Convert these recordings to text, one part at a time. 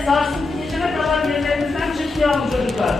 ve sarsıntı geçene kadar yerlerinizden çıkmayalım çocuklar.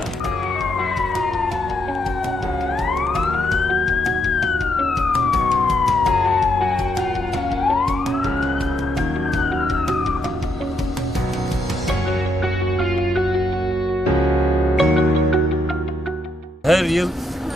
Her yıl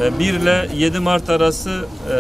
e, 1 ile 7 Mart arası e,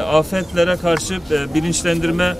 afetlere karşı e, bilinçlendirme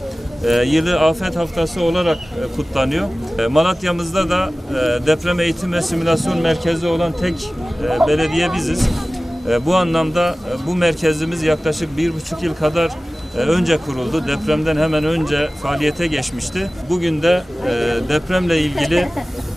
e, yılı afet haftası olarak e, kutlanıyor. E, Malatya'mızda da e, deprem eğitim ve simülasyon merkezi olan tek e, belediye biziz. E, Bu anlamda bu merkezimiz yaklaşık bir buçuk yıl kadar önce kuruldu. Depremden hemen önce faaliyete geçmişti. Bugün de depremle ilgili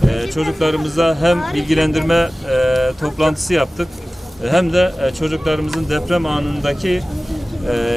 e, çocuklarımıza hem bilgilendirme toplantısı yaptık hem de çocuklarımızın deprem anındaki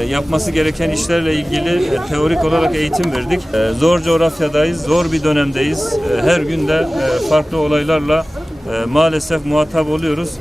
yapması gereken işlerle ilgili e, teorik olarak eğitim verdik. E, Zor coğrafyadayız, zor bir dönemdeyiz. E, Her günde e, farklı olaylarla e, maalesef muhatap oluyoruz.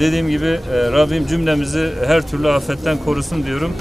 Dediğim gibi Rabbim cümlemizi her türlü afetten korusun diyorum.